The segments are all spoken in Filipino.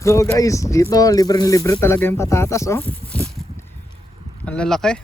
So guys, dito libre-libre talaga yung patatas oh. Ang lalaki.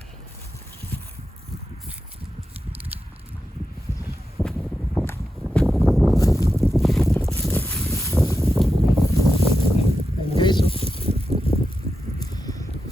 Ayan guys oh.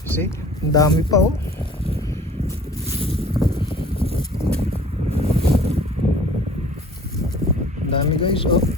See, ang dami pa oh. Ang dami guys oh.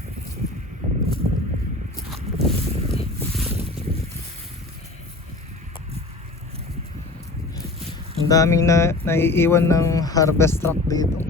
Ang daming na naiiwan ng harvest truck dito.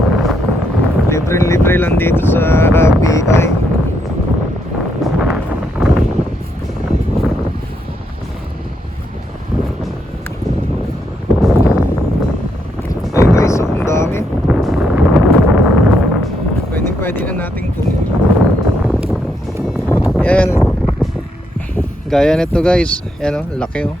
Gaya nito guys. Yan oh, laki oh.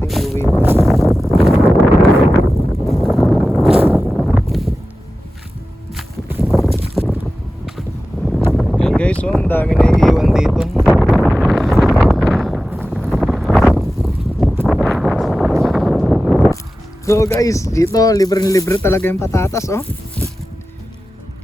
Iuwi ito. Yan guys, oh, ang dami na dito. So guys, dito libre-libre talaga yung patatas, oh.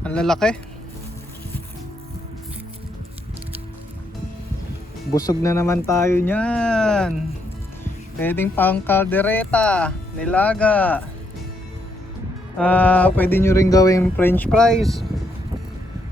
Ang lalaki. Busog na naman tayo niyan. Pwedeng pang kaldereta, nilaga. Ah, pwede nyo rin gawing french fries.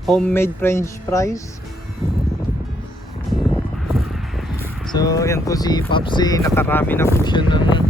Homemade french fries. So, yan po si Popsy. Nakarami na po siya ng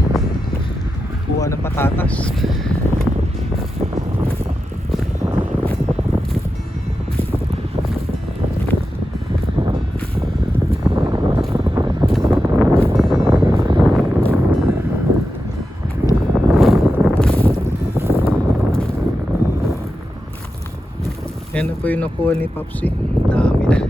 Yan na po yung nakuha ni Popsy. Dami na.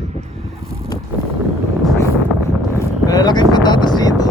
Malalaking patatas dito.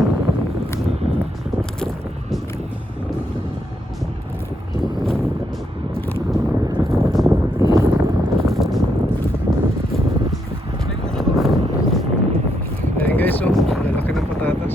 Ayan guys, oh, lalaki ng patatas.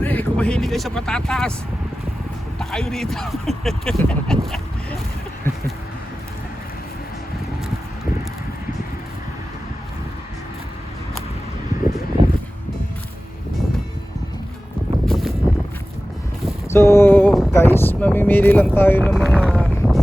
Libre, kung mahilig kayo sa patatas, punta kayo dito. mamimili lang tayo ng mga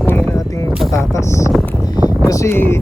kunin nating patatas. Kasi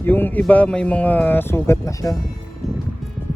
yung iba may mga sugat na siya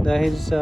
dahil sa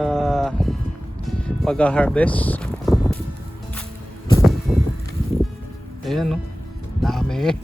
pag-harvest. Ayan no. Dami.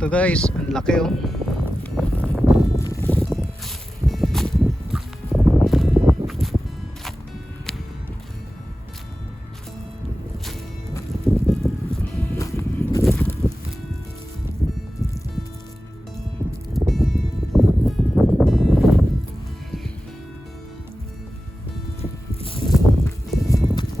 Nito guys, ang laki oh.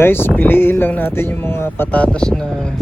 guys piliin lang natin yung mga patatas na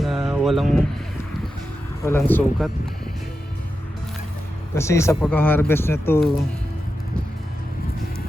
na walang walang sukat. Kasi sa pag-harvest na to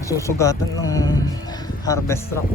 susugatan ng harvest truck.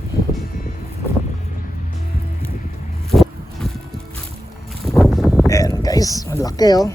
And guys malaki oh.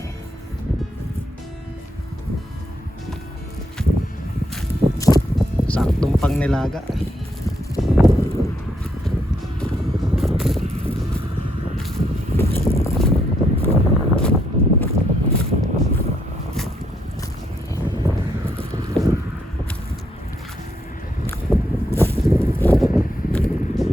Saktong pang nilaga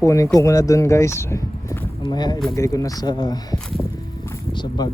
Ipunin ko muna dun guys. Mamaya ilagay ko na sa sa bag.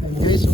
Ayan guys.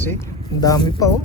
See? Ang dami pa oh.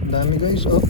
Ang dami guys oh.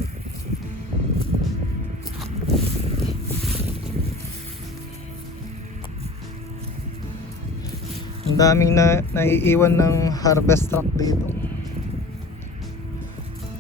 Daming na naiiwan ng harvest truck dito.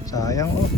Sayang oh.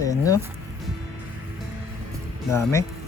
Ayan nyo. Dami.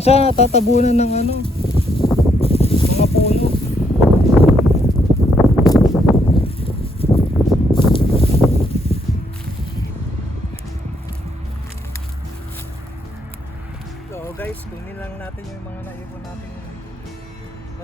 Minsan natatabunan ng ano, mga puno. So guys, kunin lang natin yung mga naipon natin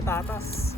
patatas.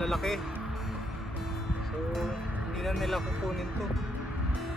Lalaki. So, hindi na nila kukunin to.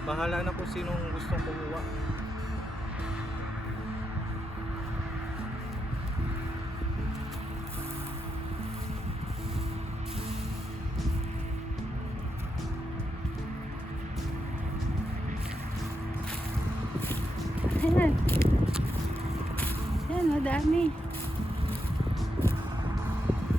Bahala na kung sinong gustong kumuha. Ayan. Ayan, madami.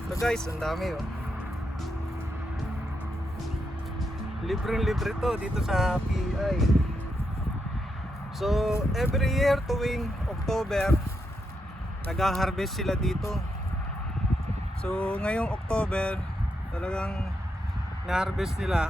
So guys, ang dami oh. Libreng libre to dito sa PI. So, every year tuwing October, nag-harvest sila dito. So, ngayong October, talagang na-harvest nila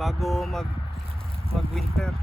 bago mag mag-winter.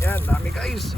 Yan, dami guys.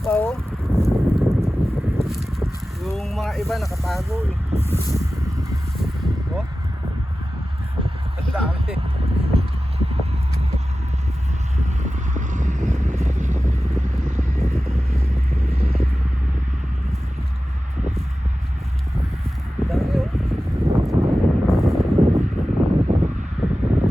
Wow. Yung mga iba nakatago eh. Oh. Ang dami. Oh.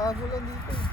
Nakatago lang dito eh.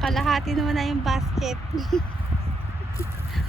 Kalahati naman na yung basket.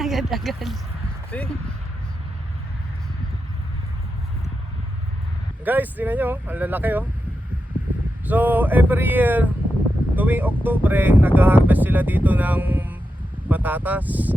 Agad-agad. See? Guys, tingnan nyo, ang lalaki oh. So, every year, tuwing Oktubre, nag-harvest sila dito ng patatas.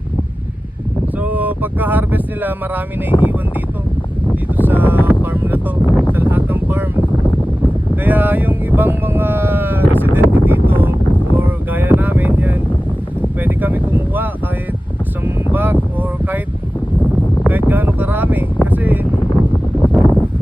So, pagka-harvest nila, marami na iiwan dito. Dito sa farm na to, sa lahat ng farm. Kaya yung ibang mga residente dito, or gaya namin, yan, pwede kami kumuha kahit isang bag or kahit kahit gaano karami. Kasi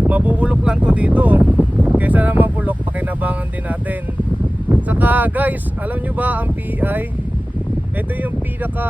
mabubulok lang to dito. Kaysa na mabulok pakinabangan din natin. Saka guys alam nyo ba ang PI ito yung pinaka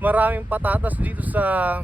maraming patatas dito sa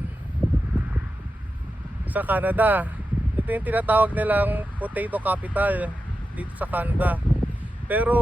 sa Canada. Ito yung tinatawag nilang potato capital dito sa Canada. Pero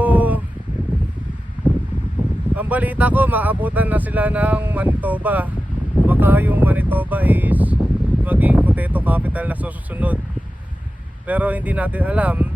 ang balita ko maabutan na sila ng Manitoba. Baka yung Manitoba is maging potato capital na susunod. Pero hindi natin alam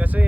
kasi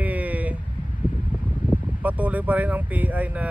patuloy pa rin ang PI na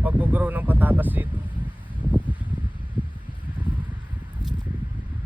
pag-grow ng patatas dito.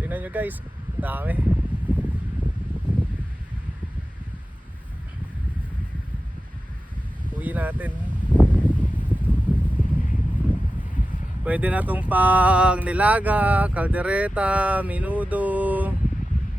Tingnan nyo guys, dami. Uwi natin. Pwede na itong pang nilaga, kaldereta, minudo.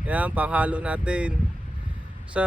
Yan, panghalo natin. Sa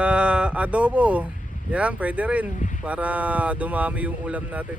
adobo, yan, pwede rin para dumami yung ulam natin.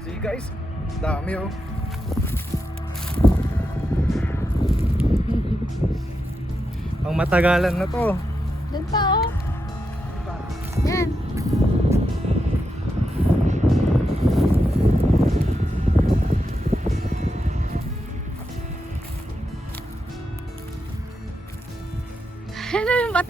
See guys, dami oh. Ang matagalan na to. Doon pa oh. Yan.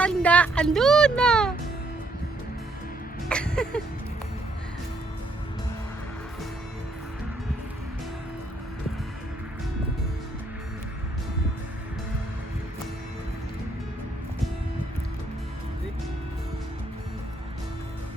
Matanda? Andun na!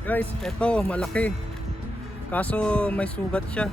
Guys, eto malaki. Kaso may sugat siya.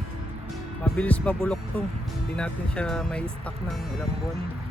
Mabilis mabulok to. Hindi natin siya may stock ng ilang buwan.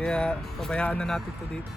Kaya pabayaan na natin to dito.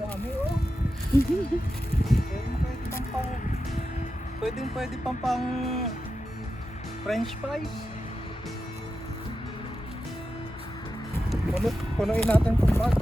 Dami oh. pwede pang pwedeng pwede pang pang french fries. Puno, punuin natin itong bag.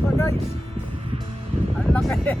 Pa guys. Ang laki.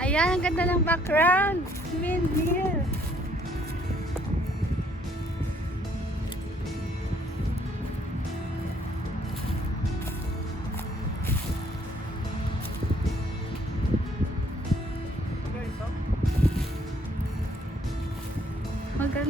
Ayan, ang ganda ng background. Guys,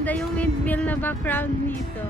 Maganda yung windmill na background nito.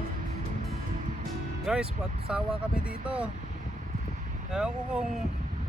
Guys, pat sawa kami dito. Ewan ko kung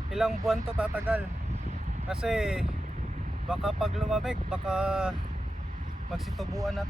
ilang buwan to tatagal. Kasi baka pag lumamig, baka magsitubuan na.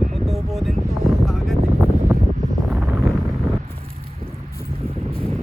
Tumutubo din to kaagad eh.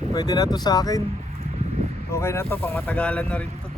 Pwede na to sa akin. Okay na to, pang matagalan na rin to.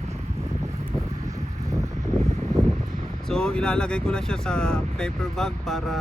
So ilalagay ko lang siya sa paper bag para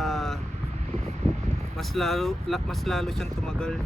mas lalo la- mas lalo siyang tumagal.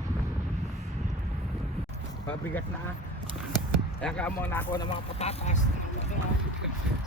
Pabigat na ah. Kaya ka mo na ako ng mga patatas.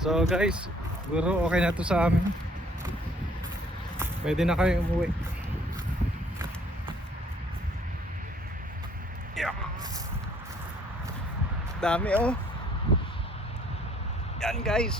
So guys, guro okay na to sa amin. Pwede na kayo umuwi. Yeah. Dami oh. Yan guys.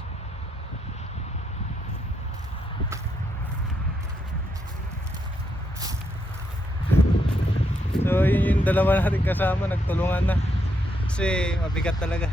So yun yung dalawa natin kasama nagtulungan na. Kasi mabigat talaga.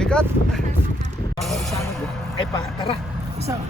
Bigat. Isa ano ba? Ay pa, tara. Isa.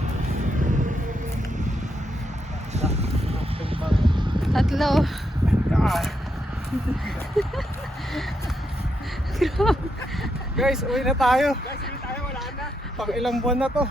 Tatlo. Ah, Guys, uwi na tayo. guys, hindi tayo wala na. Pang ilang buwan na to.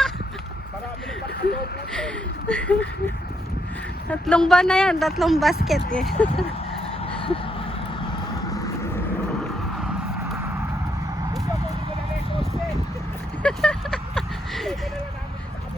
Marami na pang adobo. Tatlong ba na yan? Tatlong basket eh.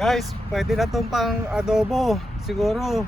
Guys, pwede na tong pang adobo. Siguro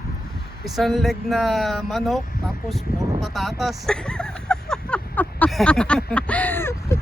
isang leg na manok tapos puro patatas.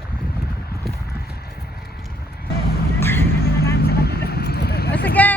once again.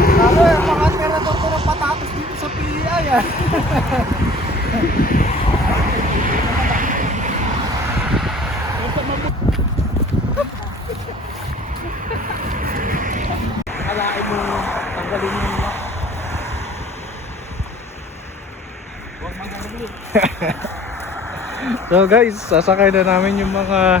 So guys, sasakay na namin yung mga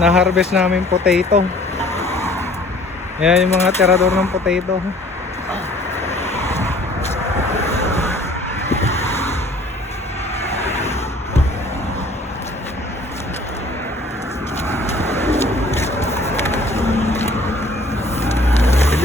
na-harvest namin potato. Yan yung mga terador ng potato.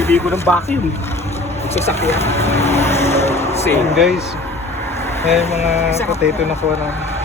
Bibili ko ng vacuum. Magsasakyan. Yan Same. guys. Yan yung mga potato na kuha namin.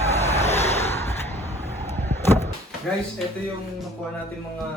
Guys, ito yung nakuha natin mga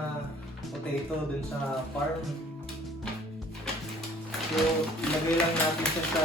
potato dun sa farm. So, ilagay lang natin siya sa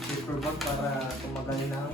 paper bag para tumagal ng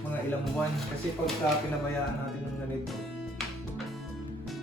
mga ilang buwan. Kasi pagka pinabayaan natin ng ganito,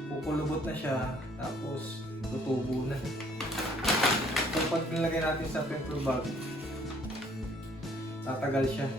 kukulubot na siya, tapos tutubo na. So, pag nilagay natin sa paper bag, tatagal siya.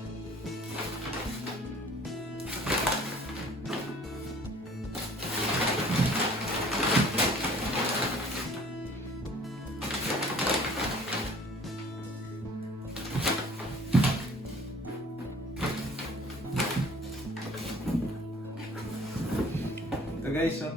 Ito guys, oh.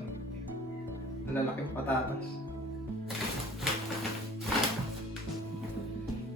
Malalaking patatas.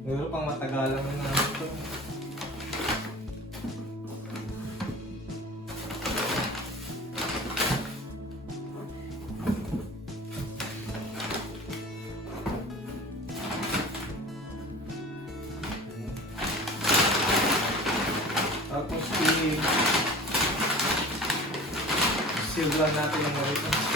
Siguro pang matagalang na namin ito.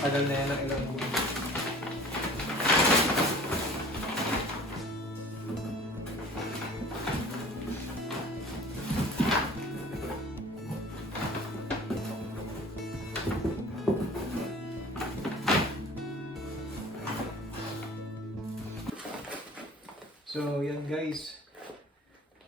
Ayan, tatagal na yan ng ilang buwan. So, yan guys.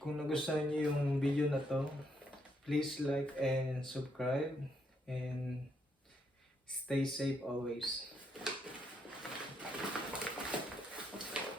Kung nagustuhan niyo yung video na to, please like and subscribe and Stay safe always.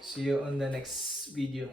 See you on the next video.